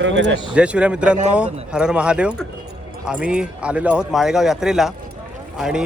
जय शिवराय मित्रांनो. हर हर महादेव. आम्ही आलेलो आहोत माळेगाव यात्रेला आणि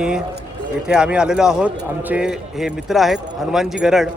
येथे आम्ही आलेलो आहोत. आमचे हे मित्र आहेत हनुमानजी गरड.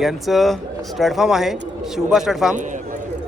यांचं स्टड फार्म आहे शिवबा स्टड फार्म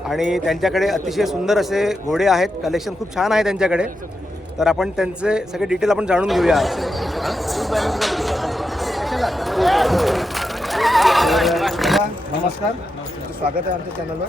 आणि त्यांच्याकडे अतिशय सुंदर असे घोडे आहेत. कलेक्शन खूप छान आहे त्यांच्याकडे. तर आपण त्यांचे सगळे डिटेल आपण जाणून घेऊया. नमस्कार. स्वागत आहे आमच्या चॅनलवर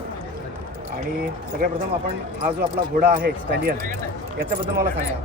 आणि सगळ्यात प्रथम आपण हा जो आपला घोडा आहे स्टॅलियन याच्याबद्दल मला सांगा.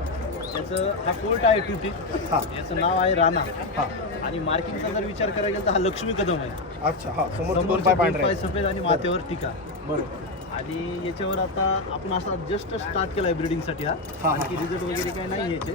याचं हा कोर्ट आहे टुटी हां. याचं नाव आहे राणा. हां. आणि मार्किंगचा जर विचार करायला गेला तर हा लक्ष्मी कदम आहे. अच्छा हां. समोर दोन समोरचे पाय दोन पांढरे पाय आहेत. सफेद आणि माथ्यावर टीका. बरोबर आणि याच्यावर आता आपण असा जस्ट स्टार्ट केलाय ब्रिडिंगसाठी हा. आणखी रिझल्ट वगैरे काही नाही याचे.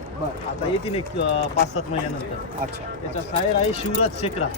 आता येतील एक पाच सात महिन्यानंतर. अच्छा याचा शायर आहे शिवराज शेखरा.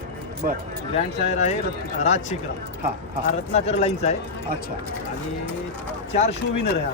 बरं. ग्रँड शायर आहे रत- राज शेखरा. हां हां. रत्नाकर लाईनचा आहे. अच्छा. आणि चार शो विनर आहे हा.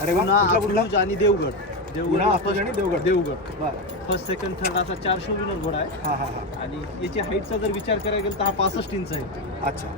अरे वा पुन्हा कुठला कुठला? अकलूज आणि देवगड. अकलूज आणि देवगड. देवगड. बरं. फर्स्ट सेकंड थर्ड असा चार शो विनर घोडा आहे. हां हां हां. आणि याची हाईटचा जर विचार करायला गेला तर हा पासष्ट इंच आहे. अच्छा.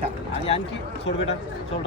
छान. आणि आणखी सोड बेटा सोड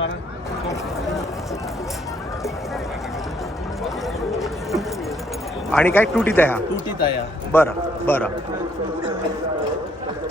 आणि काय टुटीत आहे हा? तुटीत आहे हा. बरं बरं.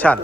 छान.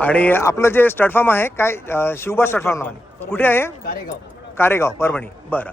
आणि आपलं जे स्टड फार्म आहे काय अं, शिवबा स्टड फार्म नावाने. कुठे आहे? कारेगाव. कारेगाव परभणी. बरं.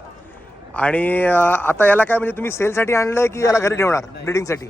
आणि आता याला काय म्हणजे तुम्ही सेलसाठी आणलंय की याला घरी ठेवणार? ब्रिडिंगसाठी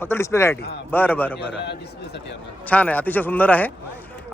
फक्त डिस्प्लेसाठी? बरं बरं बरं. छान आहे अतिशय सुंदर आहे.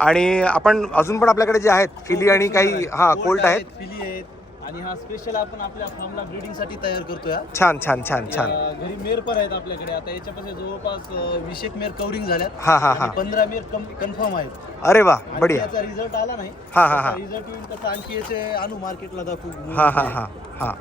आणि आपण अजून पण आपल्याकडे जे आहेत फिली आणि काही हां कोल्ट आहेत. फिली आहेत. आणि हा स्पेशल आपण आपल्या फार्मला ब्रीडिंगसाठी तयार करतोय हा. छान छान छान छान. घरी मेर पण आहेत आपल्याकडे. आता याच्यापासून जवळपास वीस एक मेर कव्हरिंग झाल्यात. हां हां हां. पंधरा मेर कन्फर्म आहेत. अरे वा बढिया. रिझल्ट आला नाही. हां हां हां. रिझल्ट येऊन तसं आणखी याचे आणू मार्केटला दाखवू. हां हां हां. हां.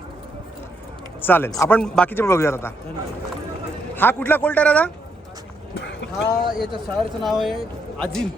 चालेल आपण बाकीचे पण बघूयात आता. हा कुठला कोल्ट आहे दादा? हा याच्या शायरचं नाव आहे आजिम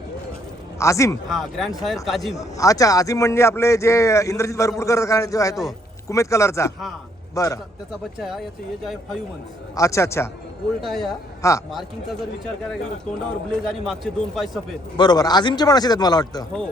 आझिम? हा ग्रँड शायर काजिम अच्छा आझिम म्हणजे आपले जे इंद्रजित भरपूरकर जो आहे तो कुमेत कलरचा. हा. बरं. त्याचा- बच्चा आहे याचे एज आहे फाईव्ह मंथ्स अच्छा अच्छा. कोल्ट आहे. हा. मार्किंगचा जर विचार करायला गेला तोंडावर ब्लेज आणि मागचे दोन पाय सफेद. बरोबर. आझिमचे पण असेच आहेत मला वाटतं. हो.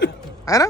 आहे ना?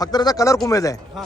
फक्त त्याचा कलर कुमेद आहे. हा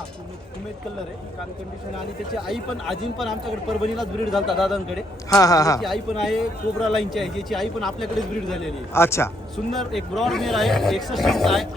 कुमेद कलर आहे. कान कंडिशन आणि त्याची आई पण आजिम पण आमच्याकडे परभणीलाच ब्रीड झालता दादांकडे. हां हां हां. त्याची आई पण आहे कोबरा लाईनची आहे. ज्याची आई पण आपल्याकडेच ब्रीड झालेली आहे. अच्छा. सुंदर एक ब्रॉड मेर आहे एकसष्ट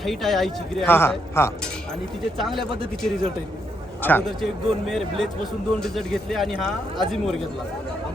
हाईट आहे आईची ग्रे हां आहे. हां. आणि तिचे चांगल्या पद्धतीचे रिझल्ट आहेत. छान. अगोदरचे एक दोन मेर ब्लेच पासून दोन रिझल्ट घेतले आणि हा आजिमवर घेतला.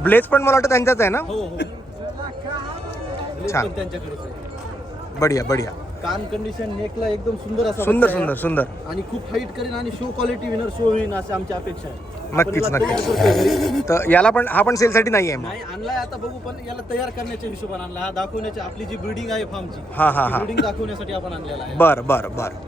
ब्लेज पण मला वाटतं त्यांच्याच आहे ना? हो हो. ब्लेच छान. पण त्यांच्याकडेच आहे. बढिया बढिया. कान कंडिशन नेकला एकदम सुंदर असा सुंदर बच्चा आहे. सुंदर सुंदर. आणि खूप हाईट करेन आणि शो क्वालिटी विनर शो होईन अशी आमची अपेक्षा आहे. आपण नक्कीच, याला तयार नक्कीच. करतोय घरी. तर याला पण हा पण सेलसाठी नाही आहे मग? नाही आणलाय आता बघू पण याला तयार करण्याच्या हिशोबाने आणला. हा दाखवण्याची आपली जी ब्रिडिंग आहे फार्मची हां हां हां. ब्रिडिंग दाखवण्यासाठी आपण आणलेला आहे. बरं बरं बरं.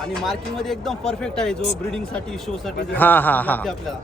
आणि मार्किंगमध्ये एकदम परफेक्ट आहे जो ब्रिडिंगसाठी शो साठी जे हा, हा, हा. लागते आपल्याला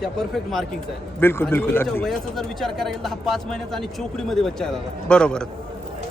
त्या परफेक्ट मार्किंगचा आहे बिलकुल, आणि बिलकुल, याच्या अगदी. वयाचा जर विचार करायला गेला तर हा पाच महिन्याचा आणि चोकडीमध्ये बच्चा आहे दादा. बरोबर.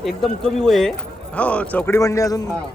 एकदम कमी वय आहे. हो चौकडी म्हणजे अजून. हा.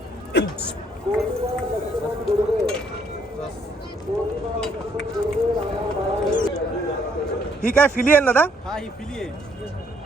काय फिली आहे ना दादा? हा ही फिली आहे.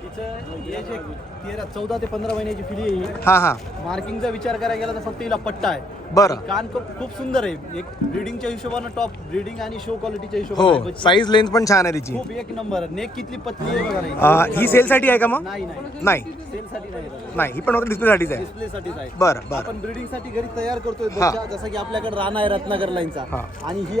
तिचं तेरा चौदा ते पंधरा महिन्याची फिली आहे ही. हां हां. मार्किंगचा विचार करायला गेला तर फक्त हिला पट्टा आहे. बरं. कान खूप खूप सुंदर आहे. एक ब्रिडिंगच्या हिशोबानं टॉप ब्रिडिंग आणि शो क्वालिटीच्या हिशोबाने हो बच्ची. साईज लेंथ पण छान आहे तिची. खूप एक नंबर नेक कितली पतली आहे बघा नाही. अं, ही सेलसाठी आहे का मग? नाही नाही. नाही. सेलसाठी नाही नाही ही पण फक्त डिस्प्लेसाठीच आहे. डिस्प्ले साठीच आहे. बरं बरं. आपण ब्रिडिंगसाठी घरी तयार करतोय हा. बच्चा जसं की आपल्याकडे राणा आहे रत्नागर लाईनचा हा. आणि ही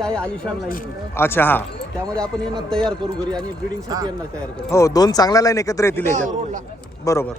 आहे आलिशान लाईनची अच्छा हां. त्यामध्ये आपण यांना तयार करू घरी आणि ब्रिडिंगसाठी यांना तयार करू. हो दोन चांगल्या लाईन एकत्र येतील याच्यात. बरोबर.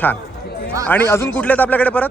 छान. आणि अजून कुठले आहेत आपल्याकडे परत?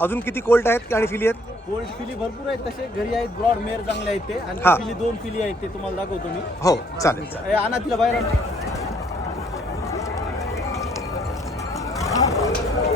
अजून किती कोल्ट आहेत आणि फिली आहेत? कोल्ड फिली भरपूर आहेत तसे घरी आहेत ब्रॉड मेअर चांगले आहेत ते. आणि हा. फिली दोन फिली आहेत ते तुम्हाला दाखवतो मी. हो चालेल चालेल. ए, आणा तिला बाहेर आण.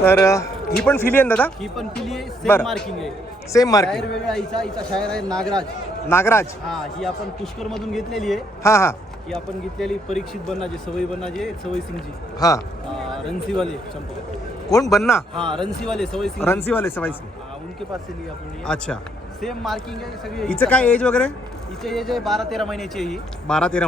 तर अं, ही पण फिली आहे ना दादा? ही पण फिली आहे सेम बरं. मार्किंग आहे. सेम शायर मार्किंग वेगळा हिचा हिचा शायर आहे नागराज. नागराज. हा ही आपण पुष्कर मधून घेतलेली आहे. हां हां. ही आपण घेतलेली परीक्षित बनाजी सवयी बनाजी सवय सिंगची हां. आ, रनसीवाले चंपा. कोण? बन्ना? हाँ रनसीवाले सवय सिंग रणसीवाले सवाईसी हाँ, उनके पास से लिया अपन ये. अच्छा. सेम मार्किंग है सगळे हिचं काय एज वगैरे? हिचे हे जे बारा तेरा महिन्याची आहे ही बारा तेरा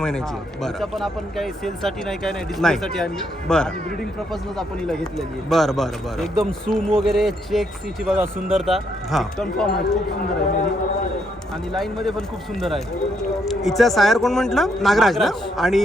महिन्याची. हिचा बरं पण आपण काही सेलसाठी नाही काय नाही नाही. डिस्प्लेसाठी आणली बरं. आणि ब्रिडिंग पर्पजनच आपण हिला घेतलेली आहे बरं बरं बरं एकदम सूम वगैरे चेक्स हिची बघा सुंदरता हा. कन्फर्म आहे खूप सुंदर आहे मेरी आणि लाईन मध्ये पण खूप सुंदर आहे हिचं सायर कोण म्हटलं नागराज ना नागराज. आणि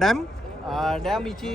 डॅम डॅम हिची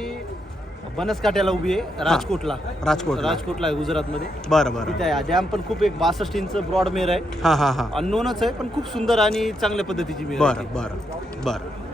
बनसकाट्याला उभी आहे राजकोटला. राजकोट राजकोटला आहे गुजरातमध्ये. बरं बरं. आहे. डॅम पण खूप एक बासष्ट इंच ब्रॉड मेर आहे. हां हां हां. अननोनच आहे पण खूप सुंदर आणि चांगल्या पद्धतीची मेर आहे बरं बरं बरं.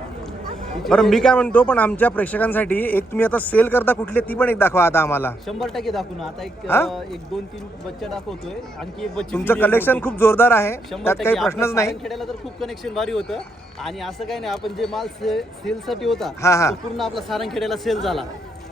बरं मी काय म्हणतो पण आमच्या प्रेक्षकांसाठी एक तुम्ही आता सेल करता कुठली ती पण एक दाखवा आता आम्हाला. शंभर टक्के दाखवू ना. आता एक हा? अं, एक दोन तीन बच्चा दाखवतोय. आणखी एक बच्ची तुमचं कलेक्शन होती. खूप जोरदार आहे. शंभर त्यात टक्के. काही आपल्या प्रश्नच नाही. सारंगखेड्याला तर खूप कनेक्शन भारी होतं. आणि असं काही नाही आपण जे माल सेल साठी होता हा, हा. तो पूर्ण आपला सारंगखेड्याला सेल झाला.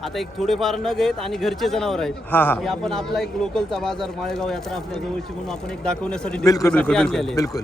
आता एक थोडेफार नग आहेत आणि घरचे जनावर आहेत. हा, हा. आपण आपला एक लोकलचा बाजार माळेगाव यात्रा आपल्या जवळची म्हणून आपण एक दाखवण्यासाठी बिलकुल बिलकुल display बिलकुल आणलेले. बिलकुल.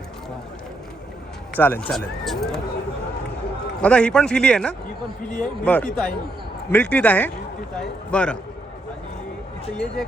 चालेल चालेल. दादा ही पण फिली आहे ना? ही पण फिली आहे. बर. मिल्कीत आहे. मिल्क टीथ आहे. बरं. आणि इथं हे जे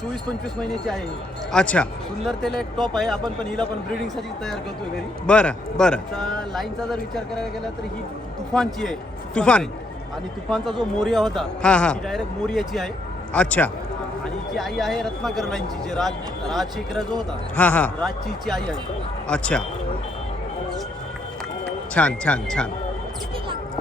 चोवीस पंचवीस महिन्याची आहे. अच्छा. सुंदर त्याला एक टॉप आहे. आपण पण हिला पण ब्रिडिंगसाठी तयार करतोय घरी. बरं बरं. आता लाईनचा जर विचार करायला गेला तर ही तुफानची आहे. तुफान. आणि तुफानचा जो मोरिया होता हां हां. डायरेक्ट मोरियाची आहे. अच्छा. आणि हिची आई आहे रत्नाकर लाईनची जे राज राज शेखरा जो होता हां हां. राजची हिची आई आहे. अच्छा. छान छान छान.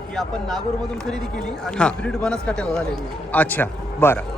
ती आपण नागोर मधून खरेदी केली आणि हा. ब्रीड बनसकाट्याला झालेली आहे. अच्छा. बरं.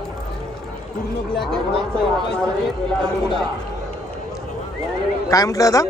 पूर्ण ब्लॅक आहे मागचा एक पाय सफेद, आहे. काय म्हटलं दादा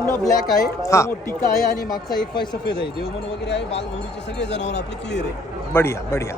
पूर्ण ब्लॅक आहे. हा. समोर टिका आहे आणि मागचा एक पाय सफेद आहे. देवमन वगैरे आहे बालभौरीचे सगळे जनावर आपले क्लिअर आहे. बढिया बढिया.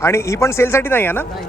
आणि ही पण सेलसाठी नाही आहे ना? नाही.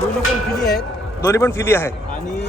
दोन्ही पण फिली आहेत. दोन्ही पण फिली आहेत. आणि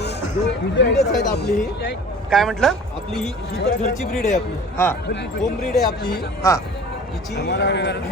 आहेत आपली ही. काय म्हटलं? आपली ही ही तर घरची ब्रीड आहे आपली. हां. होम ब्रीड आहे आपली ही. हां. हिची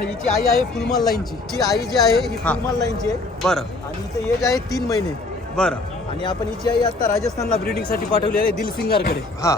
हिची आई आहे फुलमाल लाईनची. हिची आई जी आहे ही हा. फुलमाल लाईनची आहे. बरं. आणि हिचं एज आहे तीन महिने. बरं. आणि आपण हिची आई आता राजस्थानला ब्रीडिंगसाठी पाठवली आहे दिलसिंगारकडे हां.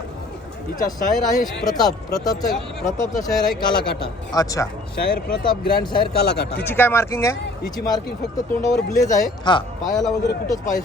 हिचा शायर आहे प्रताप. प्रतापचा प्रतापचा शायर आहे काला काटा अच्छा. शायर प्रताप ग्रँड शायर काला काटा तिची काय मार्किंग आहे? हिची मार्किंग फक्त तोंडावर ब्लेज आहे. हां. पायाला वगैरे कुठंच पाय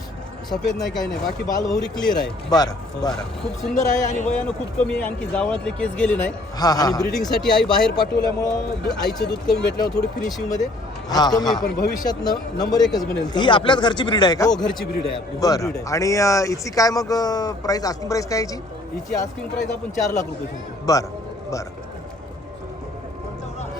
सफेद नाही काही नाही. बाकी बालभौरी क्लिअर आहे. बरं बरं. खूप सुंदर आहे आणि वयानं खूप कमी आहे. आणखी जावळातले केस गेले नाही. हा, हा, आणि हा. साठी आई बाहेर पाठवल्यामुळं दू- आईचं दूध कमी भेटल्यावर थोडी फिनिशिंगमध्ये हा, आज कमी आहे, हा. पण भविष्यात न- नंबर एकच बनेल. ही आपल्याच घरची ब्रीड आहे का? हो घरची ब्रीड आहे आपली. home breed बरं आणि अं, हिची काय मग प्राइस आस्किंग प्राइस काय याची हिची आस्किंग प्राइस आपण चार लाख रुपये ठेवतो बरं बरं.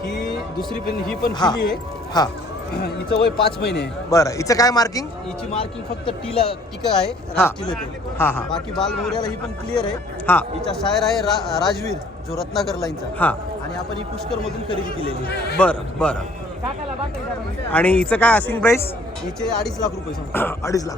ही दुसरी पण ही पण हा. फिली आहे. हां. हिचं वय पाच महिने आहे. बरं. हिचं काय मार्किंग हिची मार्किंग फक्त टीला टीका आहे हा. होते हां हां. बाकी बालभौऱ्याला ही पण क्लिअर आहे. हां. हिचा शायर आहे रा- राजवीर जो रत्नाकर लाईनचा. हां. आणि आपण ही पुष्कर मधून खरेदी केलेली आहे. बरं बरं. आणि हिचं काय आस्किंग प्राइस हिचे अडीच लाख रुपये सांगतो. अडीच लाख.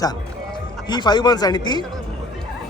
छान. ही फाईव्ह मंथ्स आणि ती?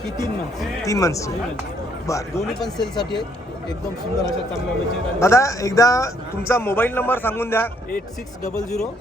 ही तीन मंथ तीन मंथ्सची बरं. दोन्ही पण सेलसाठी आहेत एकदम सुंदर अशा चांगल्या दादा एकदा तुमचा मोबाईल नंबर सांगून द्या. Eight six double zero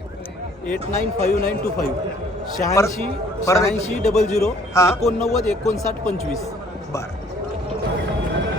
eight nine five nine two five. शहाऐंशी शहाऐंशी डबल झिरो हा. एकोणनव्वद एकोणसाठ पंचवीस. बरं.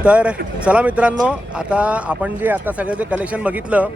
तर चला मित्रांनो आता आपण जे आता सगळं जे कलेक्शन बघितलं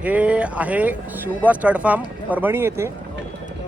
हे आहे शिवबा स्टड फार्म परभणी येथे.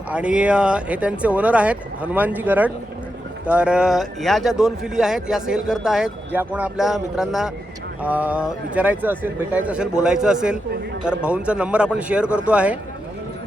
आणि हे त्यांचे ओनर आहेत हनुमानजी गरड. तर ह्या ज्या दोन फिली आहेत या सेल करता आहेत ज्या कोण आपल्या मित्रांना विचारायचं असेल भेटायचं असेल बोलायचं असेल तर भाऊंचा नंबर आपण शेअर करतो आहे.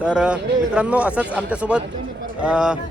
तर मित्रांनो असंच आमच्यासोबत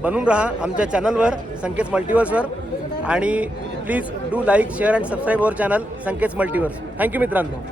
बनून राहा आमच्या चॅनलवर संकेत मल्टिवर्सवर आणि please do like share and subscribe our channel Sanket multiverse. Thank you मित्रांनो.